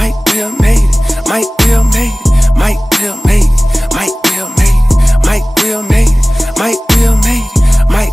might well made it, might well made it, might well made it, might well made it, might well made it, might well made it, might.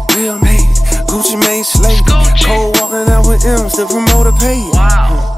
Gucci Mane slave, cold walking out with M's, the promoter paid. Wow.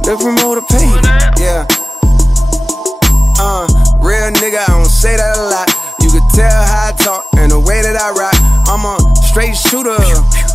The promoter paid. Yeah. Uh, real nigga, I don't say that a lot. You can tell how I talk and the way that I rock. I'm a straight shooter,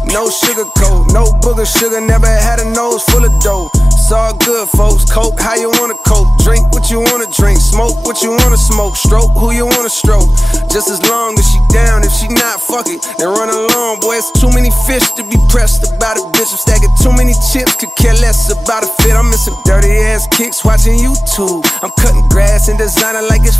no sugar coat, no booger sugar. Never had a nose full of dough. It's all good, folks. Coke, how you wanna coke? Drink what you wanna drink. Smoke what you wanna smoke. Stroke who you wanna stroke. Just as long as she down. If she not, fuck it. Then run along, boy. It's too many fish to be pressed about a bitch. I'm stacking too many chips. Could care less about a fit. I'm in some dirty ass kicks watching YouTube. I'm cutting grass and designing like it's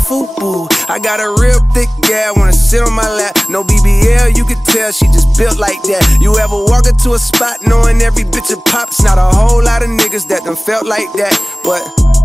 FUBU. I got a real thick gal, wanna sit on my lap. No BBL, you can tell she just built like that. You ever walk into a spot knowing every bitch a pop? It's not a whole lot of niggas that done felt like that. But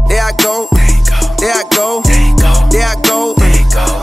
there I go, there I go, there I go,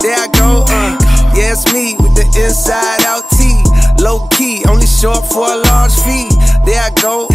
there I go. Uh, yeah, it's me with the inside out T. Low key, only short for a large fee. There I go,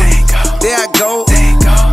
there I go,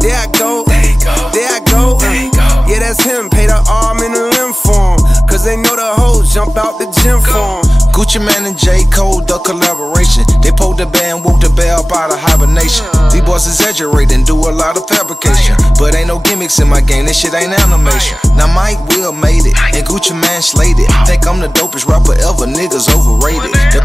there I go, there I go. Uh, yeah, that's him. Pay the arm and the limb for him. Cause they know the hoes jump out the gym for him. Gucci Mane and J. Cole, the collaboration. They pulled the band, woke the bell by the hibernation. These boys exaggerate and do a lot of fabrication. But ain't no gimmicks in my game, this shit ain't animation. Now Mike Will made it, and Gucci Mane slayed it. Think I'm the dopest rapper ever, niggas overrated. The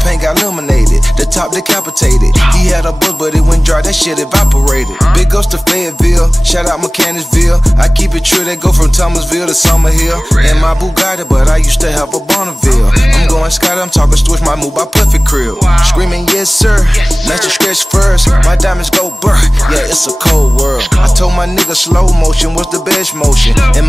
paint got eliminated, the top decapitated. He had a book, but it went dry, that shit evaporated. Big ups to Fayetteville, shout out Mechanicsville. I keep it true, they go from Thomasville to Summerhill. In my Bugatti, but I used to have a Bonneville. I'm going Scott, I'm talking switch my move by Puffy Crib. Screaming, yes sir, let you stretch first. My diamonds go burr, yeah, it's a cold world. I told my nigga slow motion was the best motion. And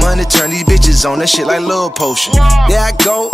money turn these bitches on, that shit like love potion. There I go,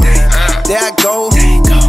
there I go,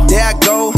there I go,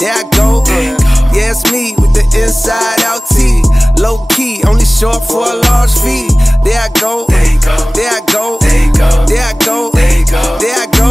there I go. Uh, yeah, it's me with the inside out T. Low key, only short for a large fee. There I go, there I go, there I go, there I go.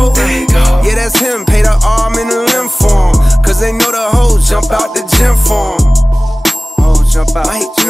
about.